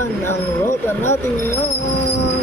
Yan ang rota natin ngayon.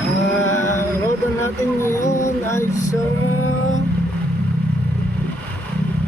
Ang rota natin ngayon ay sa...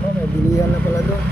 Oh, may bilihan na pala doon.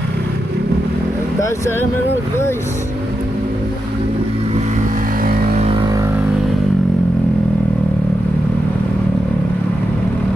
Tayo sa Emerald guys.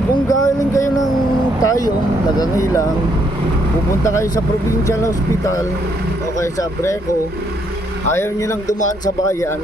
Kung galing kayo ng tayo, Lagangilang, pupunta kayo sa provincial hospital o kaya sa Breco, ayaw nyo nang dumaan sa bayan,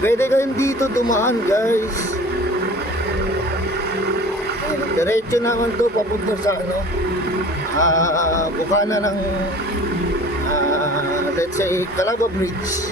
pwede kayong dito dumaan guys. Diretso naman to papunta sa ano, ah bukana ng ah, let's say Calaba Bridge.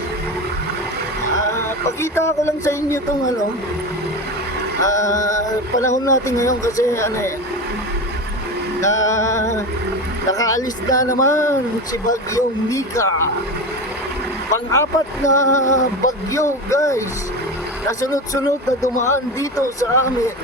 Ah, pakita ko lang sa inyo tong ano, Ah, panahon natin ngayon kasi ano eh na nakaalis na naman si Bagyong Nika. Pang-apat na bagyo, guys. Nasunod-sunod na dumaan dito sa amin.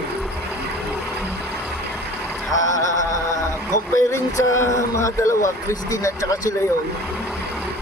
Ah, comparing sa mga dalawa, Christine at saka si Leon,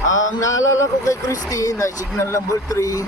ang naalala ko kay Christine ay signal number 3,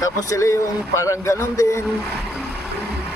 tapos si Leon parang ganon din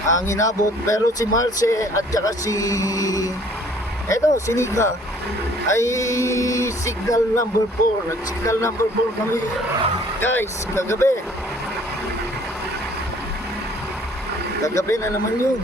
ang inabot pero si Marce at saka si eto si Nika. Ay signal number 4 nag signal number 4 kami. Guys kagabi. Kagabi na naman yun.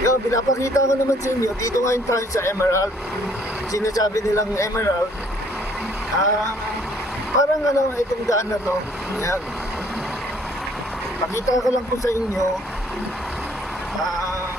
Yun pinapakita ko naman sa inyo. Dito ngayon tayo sa Emerald. Sinasabi nilang Emerald. Ah parang ano itong daan na to. Yan Pakita ko lang po sa inyo. Ah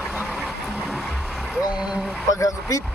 yung paggagupit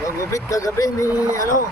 paggagupit kagabi ni ano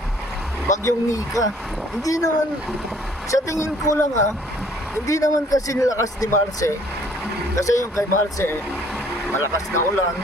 Bagyong Nika. Hindi naman sa tingin ko lang ah hindi naman kasi nilakas ni Marce. Kasi yung kay Marce malakas na ulan.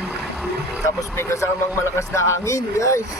Tapos may kasamang malakas na hangin guys.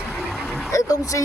Etong si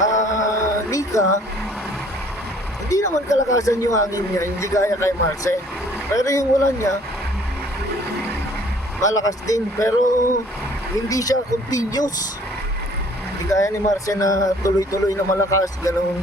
ah Nika hindi naman kalakasan yung hangin niya, hindi gaya kay Marce. Pero yung ulan niya, malakas din, pero hindi siya continuous. Hindi gaya ni Marce na tuloy-tuloy na malakas, ganun.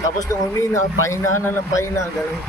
Tapos nung umina, pahina na ng pahina, ganun.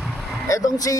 Etong si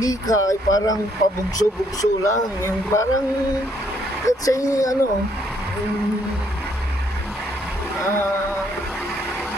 Nika ay parang pabugso-bugso lang. Yung parang, let's say, ano, yung, ah,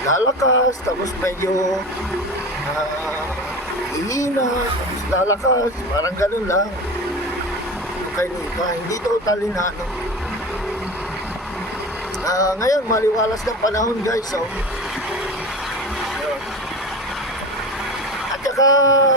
lalakas, tapos medyo ah, ihina, tapos lalakas, parang ganun lang. Kay Nika, hindi totally na ano. Ah, ngayon, maliwalas ng panahon guys, so. Ayun. At saka,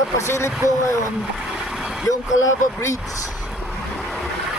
pasilip ko ngayon, yung Calaba Bridge.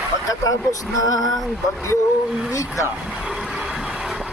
Pagkatapos ng bagyong Nika.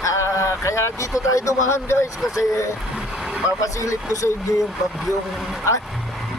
Ah, kaya dito tayo dumahan guys kasi papasilip ko sa inyo yung bagyong ah,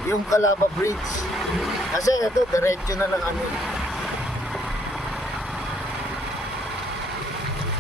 yung Calaba Bridge. Kasi ito diretso na ng ano.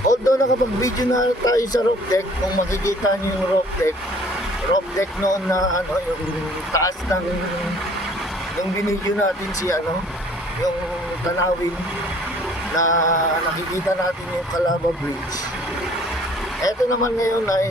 Although nakapag-video na tayo sa roof deck, kung makikita niyo yung roof deck, roof deck noon na ano, yung taas ng yung binidyo natin si ano, yung tanawin na nakikita natin yung Calaba Bridge. Ito naman ngayon ay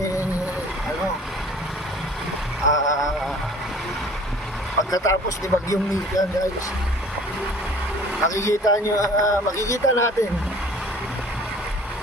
ano ah pagkatapos ni Bagyong Mika guys makikita nyo ah, makikita natin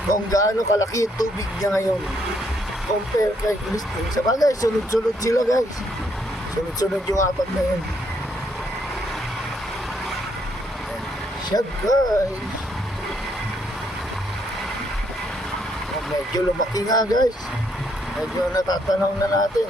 kung gaano kalaki yung tubig niya ngayon compare kay Christine sa bagay sunod-sunod sila guys sunod-sunod yung apat na yun Ayan. siya guys medyo lumaki nga guys. Medyo natatanaw na natin.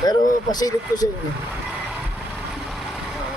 Pero pasilip ko sa inyo. Ah,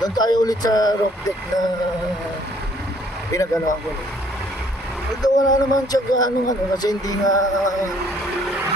doon tayo ulit sa rock deck na pinaganoan ko. Although wala naman siya gaano ano kasi hindi nga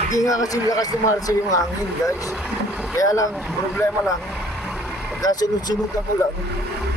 hindi nga kasi lakas tumarsa yung hangin guys. Kaya lang problema lang pagka sunod-sunod ang ulan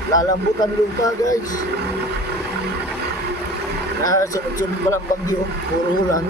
lalambutan lupa guys. Ah, sunod-sunod pa lang bagyo, puro ulan.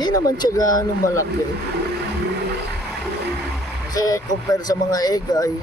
Hindi naman siya gaano malaki. Kasi compare sa mga egay,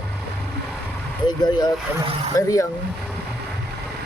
egay at ano, meriang,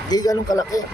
Hindi ganun kalaki.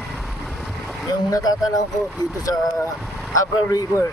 Yung natatanaw ko dito sa Upper River.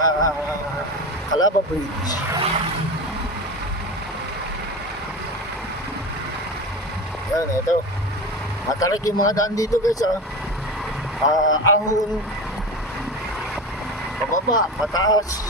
Uh, Calaba Bridge. Yan, ito. Matarik yung mga daan dito guys ah. Ah, ahon. Pababa, pataas.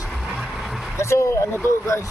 Kasi ano to guys,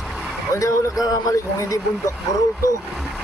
hindi ako nagkakamali kung hindi bundok, burol to.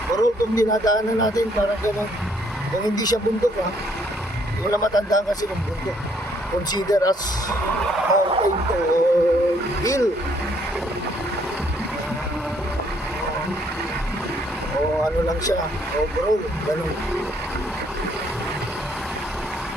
Burol tong dinadaanan natin, parang gano'n. Kung hindi siya bundok ha, na matandaan kasi kung bundok. Consider as mountain to or hill. O ano lang siya, overall, ganun.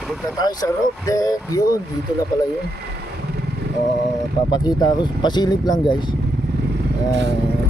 Punta tayo sa roof deck, yun, dito na pala yun. Uh, papakita ko, pasilip lang guys. Uh,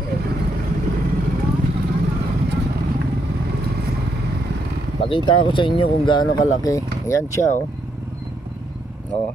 pakita ko sa inyo kung gaano kalaki. Ayan siya oh. Oh.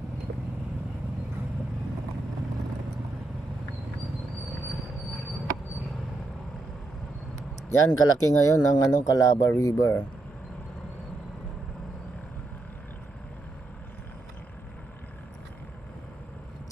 Yan kalaki ngayon ang ano Calaba River.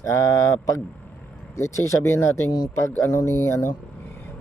Ah, pag let's say sabihin natin pag ano ni ano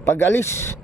pag-alis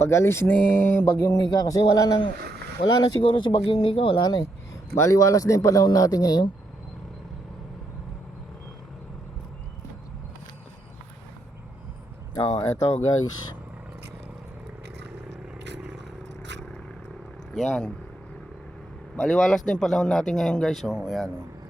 pag-alis ni Bagyong Nika kasi wala nang wala na siguro si Bagyong Nika wala na eh. Maliwalas na yung panahon natin ngayon. Oh eto guys. Yan. Maliwalas na yung panahon natin ngayon guys oh yan oh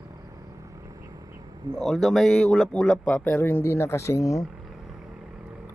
although may ulap-ulap pa pero hindi na kasing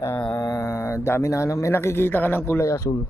ah, dami na ano. May nakikita ka ng kulay asul.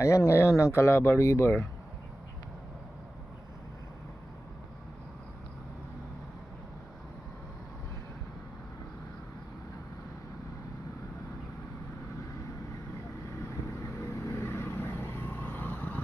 Ayan ngayon ang Calaba River.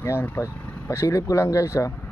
Yan pas pasilip ko lang guys ah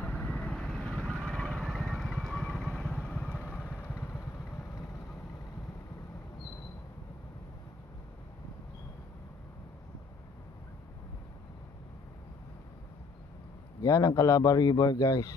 Yan ang Calaba River guys.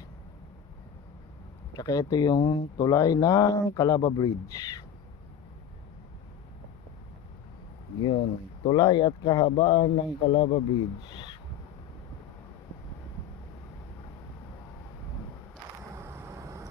Tsaka ito yung tulay ng Calaba Bridge. Yun. Tulay at kahabaan ng Calaba Bridge.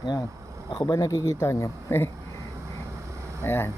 Yan. Ako ba nakikita nyo? Ayan.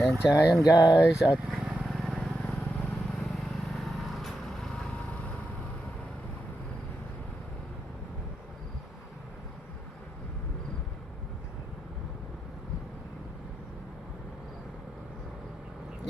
Ayan siya ngayon guys. At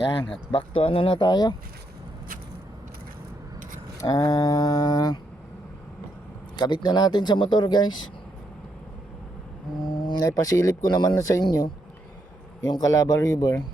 Yan, at back to ano na tayo? Ah, kabit na natin sa motor, guys. Hmm, naipasilip ko naman na sa inyo yung Calaba River.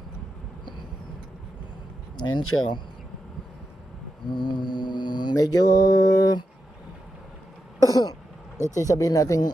Ayan siya, oh. Hmm, medyo let's say sabihin natin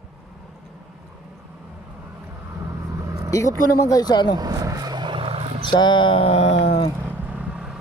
ikot ko naman kayo sa ano sa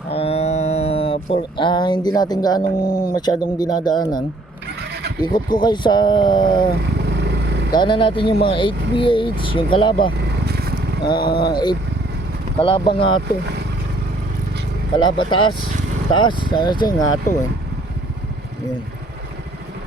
ah, for, ah, hindi natin gaanong masyadong dinadaanan. Ikot ko kayo sa daanan natin yung mga 8PH yung kalaba. Ah 8 kalaba nga to. Kalaba taas taas kasi nga to eh. Yun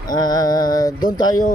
ah doon tayo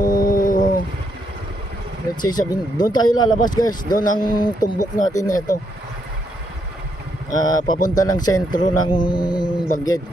let's say sabihin doon tayo lalabas guys. Doon ang tumbok natin na ito Ah, papunta ng sentro ng Bangged.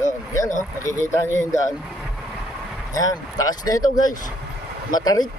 Yun, yan oh, nakikita niyo yung daan. Yan, taas na ito guys. Matarik.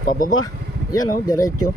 Pababa. Yan oh, diretso.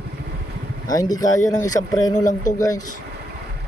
Ah, hindi kaya ng isang preno lang to guys.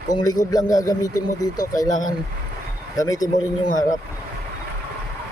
Kung likod lang gagamitin mo dito, kailangan gamitin mo rin yung harap.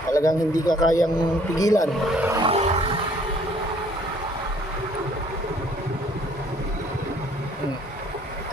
Talagang hindi ka kayang pigilan.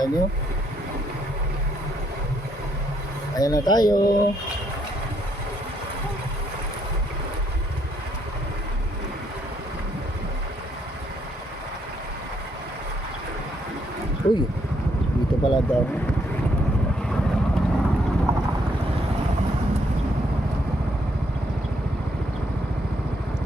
inyo. Ayan na tayo. Uy, dito pala daw.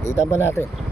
Kita ba natin?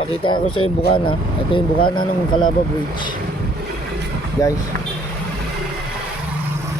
Pakita ko sa yung bukana. Ito yung bukana ng Calaba Bridge. Guys.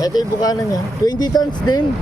Ito yung bukana niya. 20 tons din.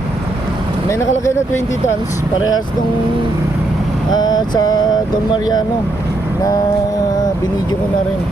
May nakalagay na 20 tons. Parehas nung ah, sa Don Mariano na binidyo ko na rin.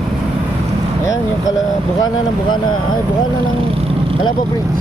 Ayan, yung kala, bukana ng bukana. Ay, bukana ng Calaba Bridge.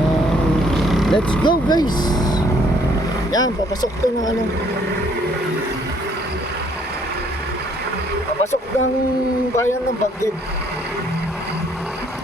Um, let's go guys! Yan, papasok to ng ano. Papasok ng bayan ng Bangged.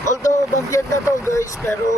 Although Bangged na to guys, pero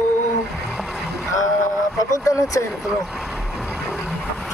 ah, papunta ng sentro.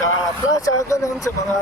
Sa plaza, ganun, sa mga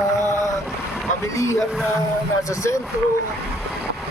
pabilihan na nasa sentro.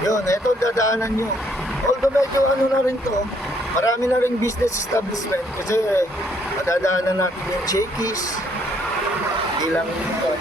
Yun, ito ang dadaanan nyo. Although medyo ano na rin to, marami na rin business establishment kasi madadaanan natin yung Shakey's, ilang ito.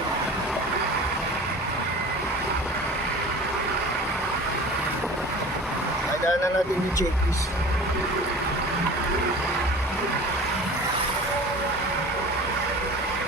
Madadaanan natin yung Shakey's.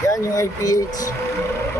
Yan yung IPH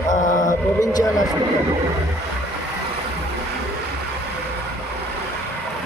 uh, Provincial Hospital.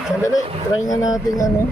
Sandali, try nga natin ano.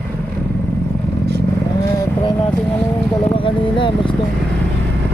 Uh, try natin ano yung dalawa kanina. Basta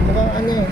mukhang ano eh.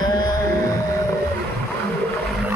Uh,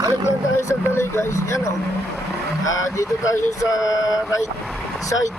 balik lang tayo sa dali guys. Yan o. Ah, dito tayo sa right side.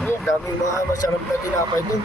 Ayan, daming mga masarap na tinapay dun.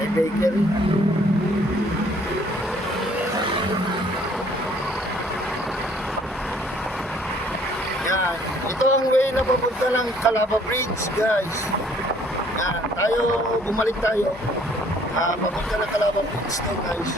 May bakery. Yan. Ito ang way na papunta ng Calaba Bridge, guys. Yan. Tayo, bumalik tayo. Ah, papunta ng Calaba Bridge to, guys.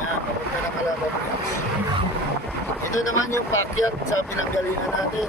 Yan, papunta ng Calaba Bridge. Ito naman yung pakyat sa pinanggalingan natin.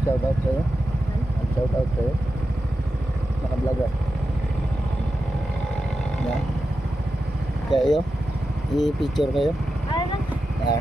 Shout out kayo. Shout out kayo. Naka-vlog ah. Yan. Kayo. I-picture kayo. Ah.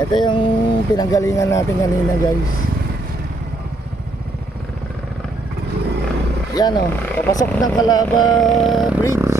Ito yung pinanggalingan natin kanina guys. Yan o. Papasok ng Calaba Bridge.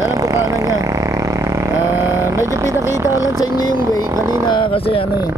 Yan ang bukana niya. Ah, medyo pinakita ko lang sa inyo yung way kanina kasi ano eh.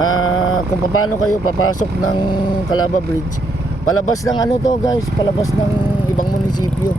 Ah, kung paano kayo papasok ng Calaba Bridge. Palabas ng ano to guys, palabas ng ibang munisipyo.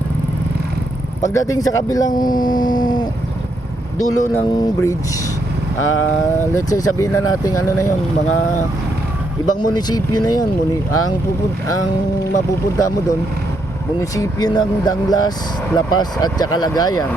Pagdating sa kabilang dulo ng bridge, ah, let's say sabihin na natin ano na yon, mga ibang munisipyo na yon, muni, ang pupun- ang mapupunta mo doon, munisipyo ng Danglas, La Paz at saka Lagayan.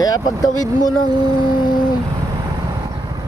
Kaya pagtawid mo ng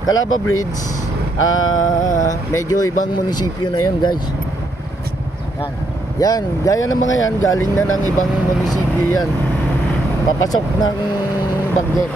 Calaba Bridge, ah medyo ibang munisipyo na yon guys. Yan. Yan, gaya ng mga yan, galing na ng ibang munisipyo yan. Papasok ng Bagget.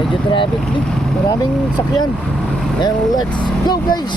Medyo traffic eh. Maraming sakyan. And let's go guys!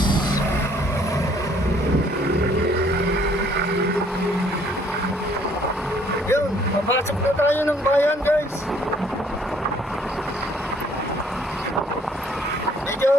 Yun, papasok na tayo ng bayan guys. Medyo,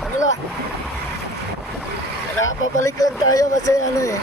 ano lang, napapalik lang tayo kasi ano eh.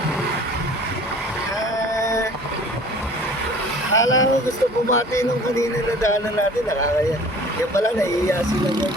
Ah, Akala ko gusto bumati nung kanina na daanan natin, nakakaya. Yan pala, naiiya sila yun.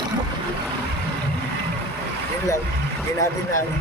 Yun lang, hindi natin na ano.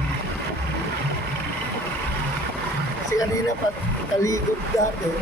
Kasi kanina pa talikod natin.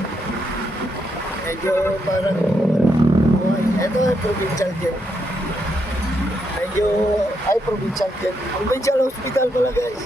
Medyo parang ito ay provincial jet. Medyo ay provincial jet. Provincial hospital pala guys.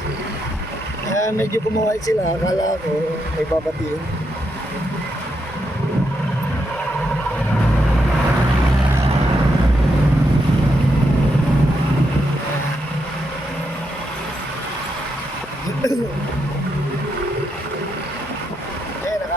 Ah, medyo kumaway sila. Akala ko may babatiin.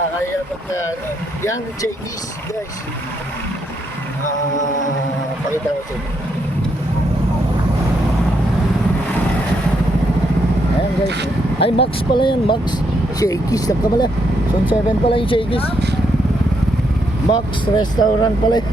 nakakaya pagka, yan, Chinese, guys. Ah, pakita ko sa. Ayan guys. Ay, Max pala yan, Max. Shakey's, nagkamala. Zone 7 pala yung Shakey's. Max Restaurant pala.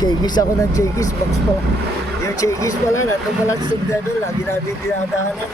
Shakey's ako ng Shakey's, Max pala. Yung Shakey's pala, nandun pala sa Level, lagi natin dinadahanan.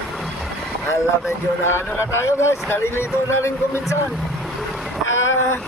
Alam, medyo na ano na tayo guys, nalilito na rin kuminsan. Ah,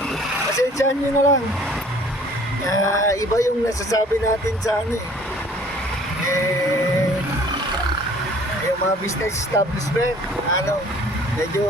pasensyahan nyo na lang. Ah, iba yung nasasabi natin sa ano eh. Eh, yung mga business establishment, ano, medyo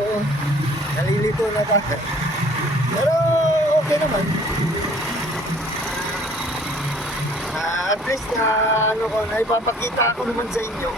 nalilito na tayo. Pero okay naman. Ah, at least na ano ko, naipapakita ko naman sa inyo.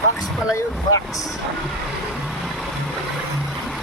Box pala yun, box.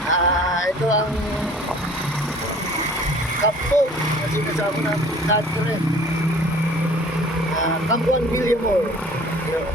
Ah, ito ang Kapo, na sinasabi namin kadre. Ah, Kampuan Villamor. Yun.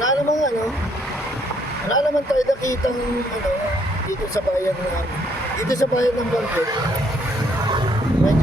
Wala namang ano, wala naman tayo nakitang ano, dito sa bayan na dito sa bayan ng Bangkok.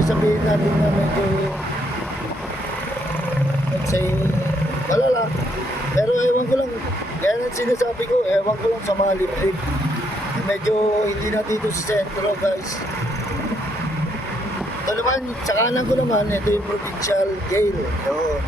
Sabihin natin na medyo let's say malala. Pero ewan ko lang, kaya nang sinasabi ko, ewan ko lang sa mga liblib. Medyo hindi na dito sa sentro guys. Ito naman, sa kanan ko naman, ito yung provincial jail. Yun.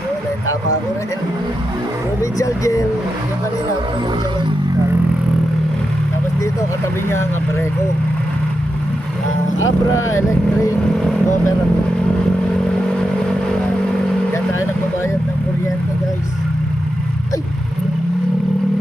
Yun, eh, tama ko rin. Provincial jail, yung kanina, provincial hospital. Tapos dito, katabi niya ang Abrego. Ah, Abra, Electric, Operator. Yan tayo nagbabayad ng kuryente guys. Ay!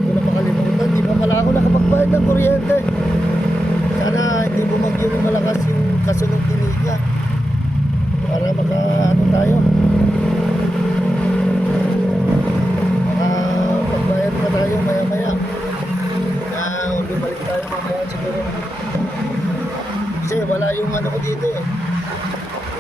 Ko na makalimutan. Di pa pala ako nakapagbayad ng kuryente. Sana hindi bumagyo ng malakas yung kasunod tinika. Para maka ano tayo. Makapagbayad pa tayo maya maya. Na bumalik tayo mamaya siguro. Kasi wala yung ano ko dito eh.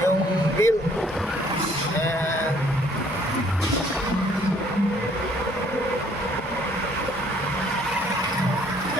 Yung bill. And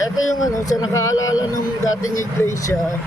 Ito yung ano, sa nakaalala ng dating iglesia,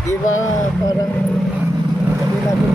di ba parang sabi natin,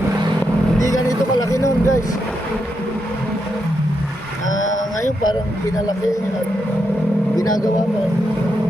hindi ganito kalaki noon guys. Ah, ngayon parang pinalaki at ginagawa pa.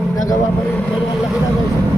Ginagawa pa rin, pero ang laki na guys.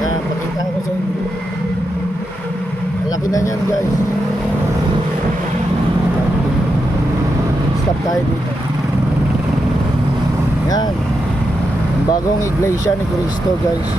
Yan, pakita ko sa inyo. Ang laki na niyan guys. Stop tayo dito. Yan. Ang bagong iglesia ni Cristo, guys.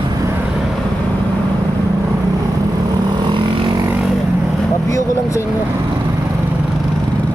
Papiyo ko lang sa inyo.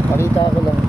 Pakita ko lang.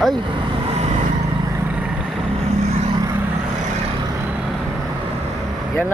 Ay!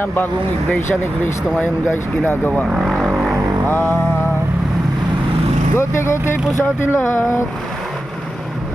Yan bagong iglesia ni Cristo ngayon guys ginagawa. Ah, good day, good day po sa atin lahat.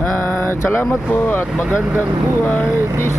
Ah, salamat po at magandang buhay. Please,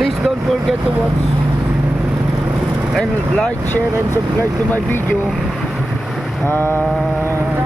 please don't forget to watch and like, share and subscribe to my video. Ah,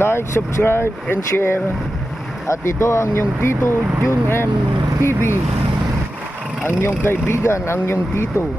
like, subscribe, and share. At ito ang yung Tito Jun M TV. Ang yung kaibigan, ang yung Tito.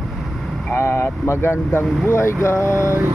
At magandang buhay guys.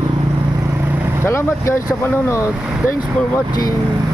Salamat guys sa panonood. Thanks for watching.